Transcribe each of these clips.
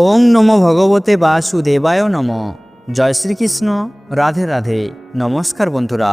ওং নম ভগবতে বাসুদেবায় নম। জয় শ্রীকৃষ্ণ। রাধে রাধে। নমস্কার বন্ধুরা।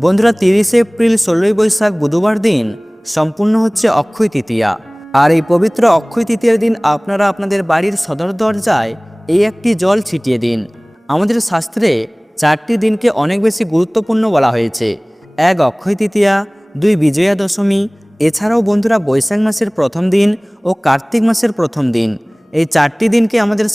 বন্ধুরা, তিরিশে এপ্রিল ষোলোই বৈশাখ বুধবার দিন সম্পূর্ণ হচ্ছে অক্ষয় তৃতীয়া। আর এই পবিত্র অক্ষয় তৃতীয়ার দিন আপনারা আপনাদের বাড়ির সদর দরজায় এই একটি জল ছিটিয়ে দিন। আমাদের শাস্ত্রে চারটি দিনকে অনেক বেশি গুরুত্বপূর্ণ বলা হয়েছে। এক, অক্ষয় তৃতীয়া, দুই, বিজয়া দশমী। এছাড়াও বন্ধুরা, বৈশাখ মাসের প্রথম দিন ও কার্তিক মাসের প্রথম দিন। এই চারটি দিনকে আমাদের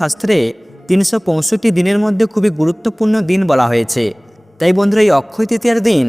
শাস্ত্রে তিনশো পঁয়ষট্টি দিনের মধ্যে খুবই গুরুত্বপূর্ণ দিন বলা হয়েছে। তাই বন্ধুরা, এই অক্ষয় তৃতীয়ার দিন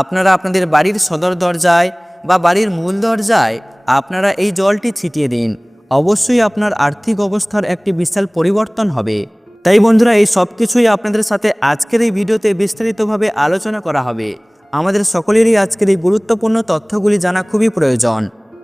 আপনারা আপনাদের বাড়ির সদর দরজায় বা বাড়ির মূল দরজায় আপনারা এই জলটি ছিটিয়ে দিন। অবশ্যই আপনার আর্থিক অবস্থার একটি বিশাল পরিবর্তন হবে। তাই বন্ধুরা, এই সব কিছুই আপনাদের সাথে আজকের এই ভিডিওতে বিস্তারিতভাবে আলোচনা করা হবে। আমাদের সকলেরই আজকের এই গুরুত্বপূর্ণ তথ্যগুলি জানা খুবই প্রয়োজন।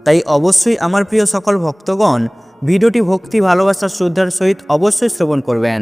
তাই অবশ্যই আমার প্রিয় সকল ভক্তগণ ভিডিওটি ভক্তি, ভালোবাসা, শ্রদ্ধার সহিত অবশ্যই শ্রবণ করবেন।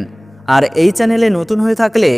আর এই চ্যানেলে নতুন হয়ে থাকলে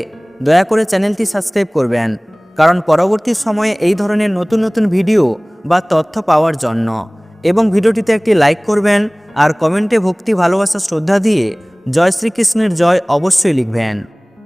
দয়া করে চ্যানেলটি সাবস্ক্রাইব করবেন, কারণ পরবর্তী সময়ে এই ধরনের নতুন নতুন ভিডিও বা তথ্য পাওয়ার জন্য। এবং ভিডিওটিতে একটি লাইক করবেন আর কমেন্টে ভক্তি, ভালোবাসা, শ্রদ্ধা দিয়ে জয় শ্রীকৃষ্ণের জয় অবশ্যই লিখবেন।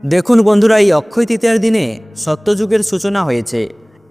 দেখুন বন্ধুরা, এই অক্ষয় তৃতীয়ার দিনে সত্যযুগের সূচনা হয়েছে।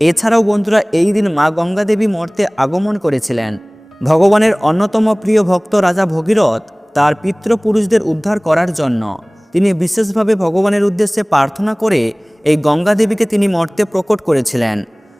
এছাড়াও বন্ধুরা, এই দিন মা গঙ্গা দেবী মর্তে আগমন করেছিলেন। ভগবানের অন্যতম প্রিয় ভক্ত রাজা ভগীরথ তার পিতৃপুরুষদের উদ্ধার করার জন্য। তিনি বিশেষভাবে ভগবানের উদ্দেশ্যে প্রার্থনা করে এই গঙ্গা দেবীকে তিনি মর্তে প্রকট করেছিলেন।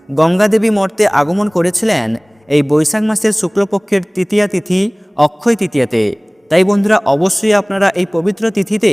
গঙ্গা দেবী মর্তে আগমন করেছিলেন এই বৈশাখ মাসের শুক্লপক্ষের তৃতীয়া তিথি, অক্ষয় তৃতীয়াতে। তাই বন্ধুরা, অবশ্যই আপনারা এই পবিত্র তিথিতে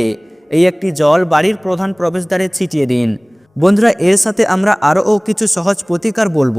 এই একটি জল বাড়ির প্রধান প্রবেশদ্বারে ছিটিয়ে দিন। বন্ধুরা, এর সাথে আমরা আরও কিছু সহজ প্রতিকার বলব,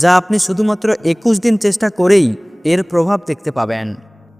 যা আপনি শুধুমাত্র একুশ দিন চেষ্টা করেই এর প্রভাব দেখতে পাবেন।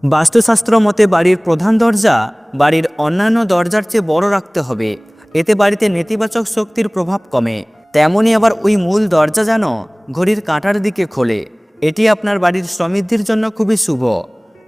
বাস্তুশাস্ত্র মতে বাড়ির প্রধান দরজা বাড়ির অন্যান্য দরজার চেয়ে বড় রাখতে হবে। এতে বাড়িতে নেতিবাচক শক্তির প্রভাব কমে। তেমনই আবার ওই মূল দরজা যেন ঘড়ির কাঁটার দিকে খোলে। এটি আপনার বাড়ির সমৃদ্ধির জন্য খুবই শুভ।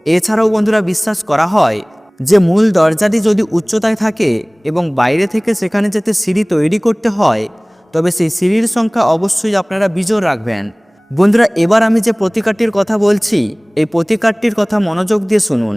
এছাড়াও বন্ধুরা বিশ্বাস করা হয় যে মূল দরজাটি যদি উচ্চতায় থাকে এবং বাইরে থেকে সেখানে যেতে সিঁড়ি তৈরি করতে হয়, তবে সেই সিঁড়ির সংখ্যা অবশ্যই আপনারা বিজোড় রাখবেন। বন্ধুরা, এবার আমি যে প্রতিকারটির কথা বলছি, এই প্রতিকারটির কথা মনোযোগ দিয়ে শুনুন।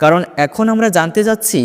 কারণ এখন আমরা জানতে যাচ্ছি,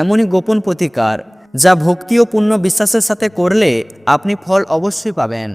এমনই গোপন প্রতিকার যা ভক্তি ও পূর্ণ বিশ্বাসের সাথে করলে আপনি ফল অবশ্যই পাবেন।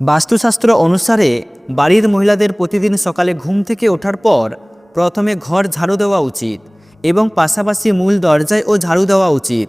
বাস্তুশাস্ত্র অনুসারে বাড়ির মহিলাদের প্রতিদিন সকালে ঘুম থেকে ওঠার পর প্রথমে ঘর ঝাড়ু দেওয়া উচিত এবং পাশাপাশি মূল দরজায় ও ঝাড়ু দেওয়া উচিত।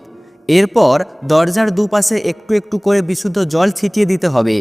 এরপর দরজার দুপাশে একটু একটু করে বিশুদ্ধ জল ছিটিয়ে দিতে হবে।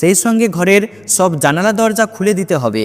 সেই সঙ্গে ঘরের সব জানালা দরজা খুলে দিতে হবে,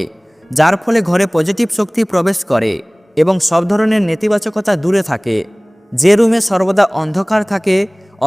যার ফলে ঘরে পজিটিভ শক্তি প্রবেশ করে এবং সব ধরনের নেতিবাচকতা দূরে থাকে। যে রুমে সর্বদা অন্ধকার থাকে,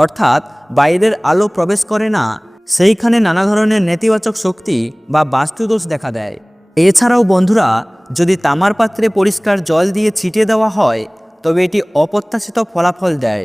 অর্থাৎ বাইরের আলো প্রবেশ করে না, সেইখানে নানা ধরনের নেতিবাচক শক্তি বা বাস্তুদোষ দেখা দেয়। এছাড়াও বন্ধুরা, যদি তামার পাত্রে পরিষ্কার জল দিয়ে ছিটিয়ে দেওয়া হয়, তবে এটি অপ্রত্যাশিত ফলাফল দেয়।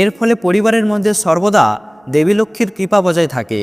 এর ফলে পরিবারের মধ্যে সর্বদা দেবীলক্ষ্মীর কৃপা বজায় থাকে।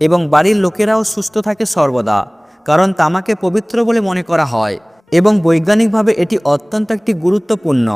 এবং বাড়ির লোকেরাও সুস্থ থাকে সর্বদা, কারণ তামাকে পবিত্র বলে মনে করা হয়। এবং বৈজ্ঞানিকভাবে এটি অত্যন্ত একটি গুরুত্বপূর্ণ।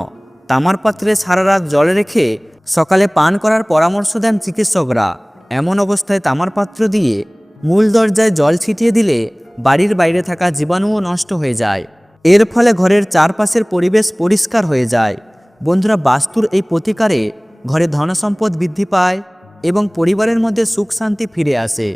তামার পাত্রে সারা রাত জলে রেখে সকালে পান করার পরামর্শ দেন চিকিৎসকরা। এমন অবস্থায় তামার পাত্র দিয়ে মূল দরজায় জল ছিটিয়ে দিলে বাড়ির বাইরে থাকা জীবাণুও নষ্ট হয়ে যায়। এর ফলে ঘরের চারপাশের পরিবেশ পরিষ্কার হয়ে যায়। বন্ধুরা, বাস্তুর এই প্রতিকারে ঘরে ধনসম্পদ বৃদ্ধি পায়। এবং পরিবারের মধ্যে সুখ শান্তি ফিরে আসে।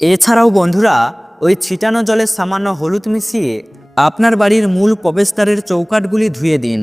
এছাড়াও বন্ধুরা, ওই ছিটানো জলে সামান্য হলুদ মিশিয়ে আপনার বাড়ির মূল প্রবেশদ্বারের চৌকাটগুলি ধুয়ে দিন।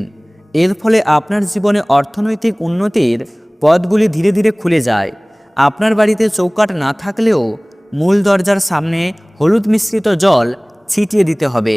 এর ফলে আপনার জীবনে অর্থনৈতিক উন্নতির পথগুলি ধীরে ধীরে খুলে যায়। আপনার বাড়িতে চৌকাট না থাকলেও মূল দরজার সামনে হলুদ মিশ্রিত জল ছিটিয়ে দিতে হবে।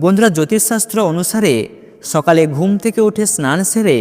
বন্ধুরা, জ্যোতিষশাস্ত্র অনুসারে সকালে ঘুম থেকে উঠে স্নান সেরে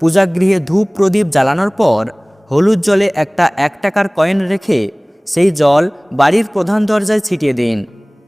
পূজাগৃহে ধূপ প্রদীপ জ্বালানোর পর হলুদ জলে একটা এক টাকার কয়েন রেখে সেই জল বাড়ির প্রধান দরজায় ছিটিয়ে দিন।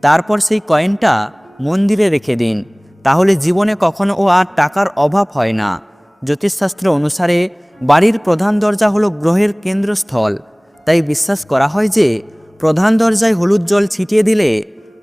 তারপর সেই কয়েনটা মন্দিরে রেখে দিন। তাহলে জীবনে কখনো ও আর টাকার অভাব হয় না। জ্যোতিষশাস্ত্র অনুসারে বাড়ির প্রধান দরজা হলো গ্রহের কেন্দ্রস্থল। তাই বিশ্বাস করা হয় যে প্রধান দরজায় হলুদ জল ছিটিয়ে দিলে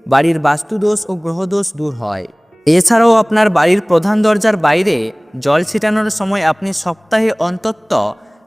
বাড়ির বাস্তুদোষ ও গ্রহদোষ দূর হয়। এছাড়াও আপনার বাড়ির প্রধান দরজার বাইরে জল ছিটানোর সময় আপনি সপ্তাহে অন্তত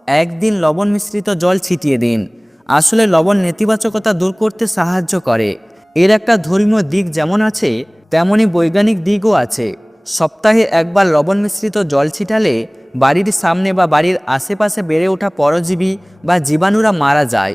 একদিন লবণ মিশ্রিত জল ছিটিয়ে দিন। আসলে লবণ নেতিবাচকতা দূর করতে সাহায্য করে। এর একটা ধর্মীয় দিক যেমন আছে তেমনই বৈজ্ঞানিক দিকও আছে। সপ্তাহে একবার লবণ মিশ্রিত জল ছিটালে বাড়ির সামনে বা বাড়ির আশেপাশে বেড়ে ওঠা পরজীবী বা জীবাণুরা মারা যায়।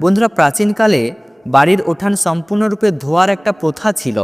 বন্ধুরা, প্রাচীনকালে বাড়ির উঠান সম্পূর্ণরূপে ধোয়ার একটা প্রথা ছিল।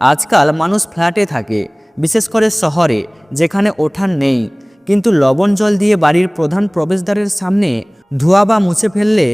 আজকাল মানুষ ফ্ল্যাটে থাকে, বিশেষ করে শহরে, যেখানে ওঠান নেই। কিন্তু লবণ জল দিয়ে বাড়ির প্রধান প্রবেশদ্বারের সামনে ধোয়া বা মুছে ফেললে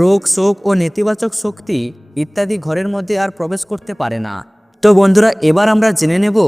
রোগ, শোক ও নেতিবাচক শক্তি ইত্যাদি ঘরের মধ্যে আর প্রবেশ করতে পারে না। তো বন্ধুরা, এবার আমরা জেনে নেব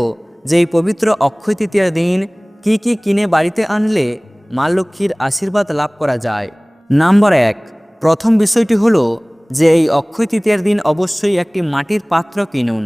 যে এই পবিত্র অক্ষয় তৃতীয়ার দিন কি কি কিনে বাড়িতে আনলে মা লক্ষ্মীর আশীর্বাদ লাভ করা যায়। নাম্বার এক, প্রথম বিষয়টি হলো যে এই অক্ষয় তৃতীয়ার দিন অবশ্যই একটি মাটির পাত্র কিনুন।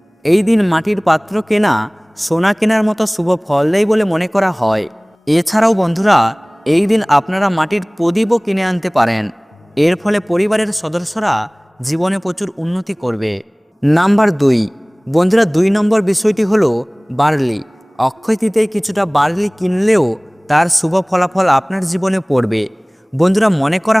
এই দিন মাটির পাত্র কেনা, সোনা কেনার মতো শুভ ফল দেয় বলে মনে করা হয়। এছাড়াও বন্ধুরা, এই দিন আপনারা মাটির প্রদীপও কিনে আনতে পারেন। এর ফলে পরিবারের সদস্যরা জীবনে প্রচুর উন্নতি করবে। নাম্বার দুই। বন্ধুরা, দুই নম্বর বিষয়টি হলো বার্লি। অক্ষয় তৃতীয় কিছুটা বার্লি কিনলেও তার শুভ ফলাফল আপনার জীবনে পড়বে। বন্ধুরা, মনে করা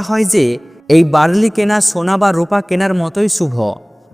হয় যে এই বার্লি কেনা সোনা বা রূপা কেনার মতোই শুভ।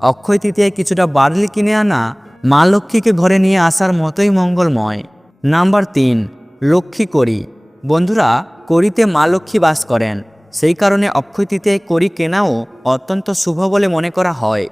অক্ষয় তৃতীয়ায় কিছুটা বার্লি কিনে আনা মা লক্ষ্মীকে ঘরে নিয়ে আসার মতোই মঙ্গলময়। নাম্বার তিন। লক্ষ্মী করি। বন্ধুরা, করিতে মা লক্ষ্মী বাস করেন। সেই কারণে অক্ষয় তৃতীয়ায় করি কেনাও অত্যন্ত শুভ বলে মনে করা হয়।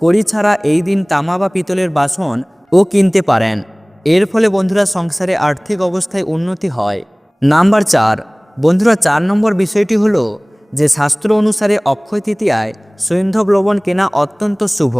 করি ছাড়া এই দিন তামা বা পিতলের বাসন ও কিনতে পারেন। এর ফলে বন্ধুরা সংসারে আর্থিক অবস্থায় উন্নতি হয়। নাম্বার চার। বন্ধুরা, চার নম্বর বিষয়টি হলো যে শাস্ত্র অনুসারে অক্ষয় তৃতীয়ায় সৈন্ধব লবণ কেনা অত্যন্ত শুভ।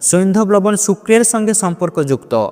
সৈন্ধব লবণ শুক্রের সঙ্গে সম্পর্কযুক্ত।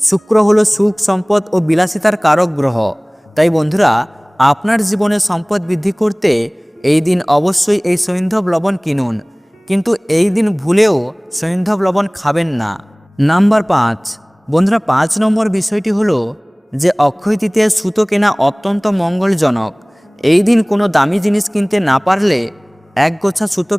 শুক্র হলো সুখ, সম্পদ ও বিলাসিতার কারক গ্রহ। তাই বন্ধুরা, আপনার জীবনে সম্পদ বৃদ্ধি করতে এই দিন অবশ্যই এই সৈন্ধব লবণ কিনুন। কিন্তু এই দিন ভুলেও সৈন্ধব লবণ খাবেন না। নাম্বার পাঁচ। বন্ধুরা, পাঁচ নম্বর বিষয়টি হলো যে অক্ষয় তৃতীয় সুতো কেনা অত্যন্ত মঙ্গলজনক। এই দিন কোনো দামি জিনিস কিনতে না পারলে এক গোছা সুতো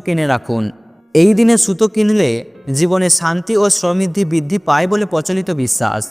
কিনে রাখুন। এই দিনে সুতো কিনলে জীবনে শান্তি ও সমৃদ্ধি বৃদ্ধি পায় বলে প্রচলিত বিশ্বাস।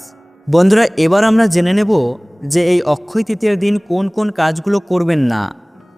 বন্ধুরা, এবার আমরা জেনে নেব যে এই অক্ষয় তৃতীয়ার দিন কোন কোন কাজগুলো করবেন না।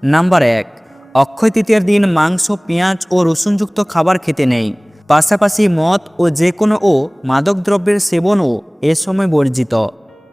নাম্বার এক, অক্ষয় তৃতীয়ার দিন মাংস, পেঁয়াজ ও রসুনযুক্ত খাবার খেতে নেই। পাশাপাশি মদ ও যে কোনো ও মাদক দ্রব্যের সেবনও এ সময় বর্জিত।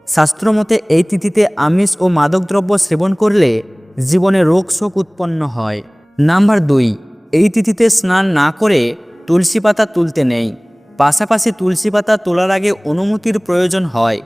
শাস্ত্রমতে এই তিথিতে আমিষ ও মাদকদ্রব্য সেবন করলে জীবনে রোগ শোক উৎপন্ন হয়। নাম্বার দুই, এই তিথিতে স্নান না করে তুলসী পাতা তুলতে নেই। পাশাপাশি তুলসী পাতা তোলার আগে অনুমতির প্রয়োজন হয়।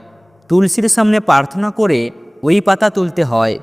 তুলসীর সামনে প্রার্থনা করে ওই পাতা তুলতে হয়।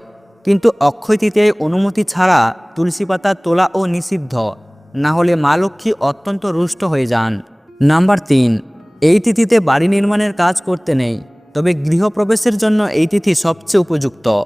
কিন্তু অক্ষয় অনুমতি ছাড়া তুলসী পাতা তোলা ও নিষিদ্ধ। না হলে মা লক্ষ্মী অত্যন্ত রুষ্ট হয়ে যান। নাম্বার তিন, এই তিথিতে বাড়ি নির্মাণের কাজ করতে নেই। তবে গৃহপ্রবেশের জন্য এই তিথি সবচেয়ে উপযুক্ত।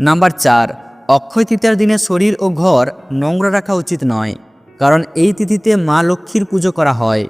নাম্বার চার, অক্ষয় তৃতীয়ার দিনে শরীর ও ঘর নোংরা রাখা উচিত নয়। কারণ এই তিথিতে মা লক্ষ্মীর পুজো করা হয়।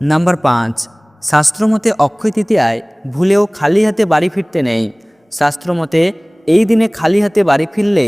নাম্বার পাঁচ, শাস্ত্রমতে অক্ষয় তৃতীয়ায় ভুলেও খালি হাতে বাড়ি ফিরতে নেই। শাস্ত্রমতে এই দিনে খালি হাতে বাড়ি ফিরলে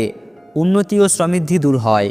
উন্নতি ও সমৃদ্ধি দূর হয়।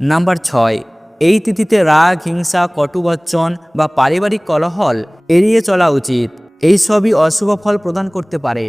নাম্বার ছয়, এই তিথিতে রাগ, হিংসা, কটুবচ্চন বা পারিবারিক কলহল এড়িয়ে চলা উচিত। এই সবই অশুভ ফল প্রদান করতে পারে।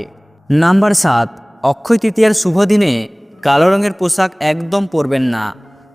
নাম্বার সাত, অক্ষয় তৃতীয়ার শুভ দিনে কালো রঙের পোশাক একদম পরবেন না।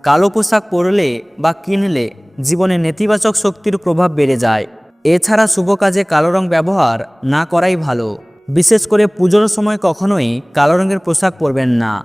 কালো পোশাক পরলে বা কিনলে জীবনে নেতিবাচক শক্তির প্রভাব বেড়ে যায়। এছাড়া শুভ কাজে কালো রং ব্যবহার না করাই ভালো। বিশেষ করে পুজোর সময় কখনোই কালো রঙের পোশাক পরবেন না।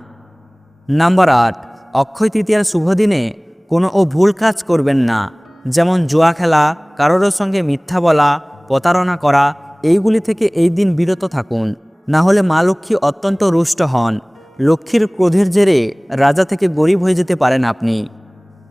নাম্বার আট, অক্ষয় তৃতীয়ার শুভ দিনে কোনো ও ভুল কাজ করবেন না। যেমন জুয়া খেলা, কারোর সঙ্গে মিথ্যা বলা, প্রতারণা করা, এইগুলি থেকে এই দিন বিরত থাকুন। না হলে মা লক্ষ্মী অত্যন্ত রুষ্ট হন। লক্ষ্মীর ক্রোধের জেরে রাজা থেকে গরিব হয়ে যেতে পারেন আপনি।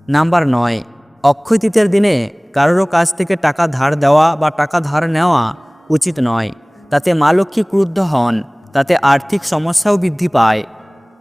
নাম্বার নয়, অক্ষয় তৃতীয়ার দিনে কারোরও কাছ থেকে টাকা ধার দেওয়া বা টাকা ধার নেওয়া উচিত নয়। তাতে মা লক্ষ্মী ক্রুদ্ধ হন, তাতে আর্থিক সমস্যাও বৃদ্ধি পায়।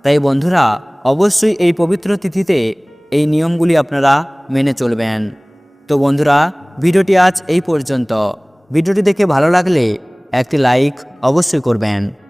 তাই বন্ধুরা, অবশ্যই এই পবিত্র তিথিতে এই নিয়মগুলি আপনারা মেনে চলবেন। তো বন্ধুরা, ভিডিওটি আজ এই পর্যন্ত। ভিডিওটি দেখে ভালো লাগলে একটি লাইক অবশ্যই করবেন।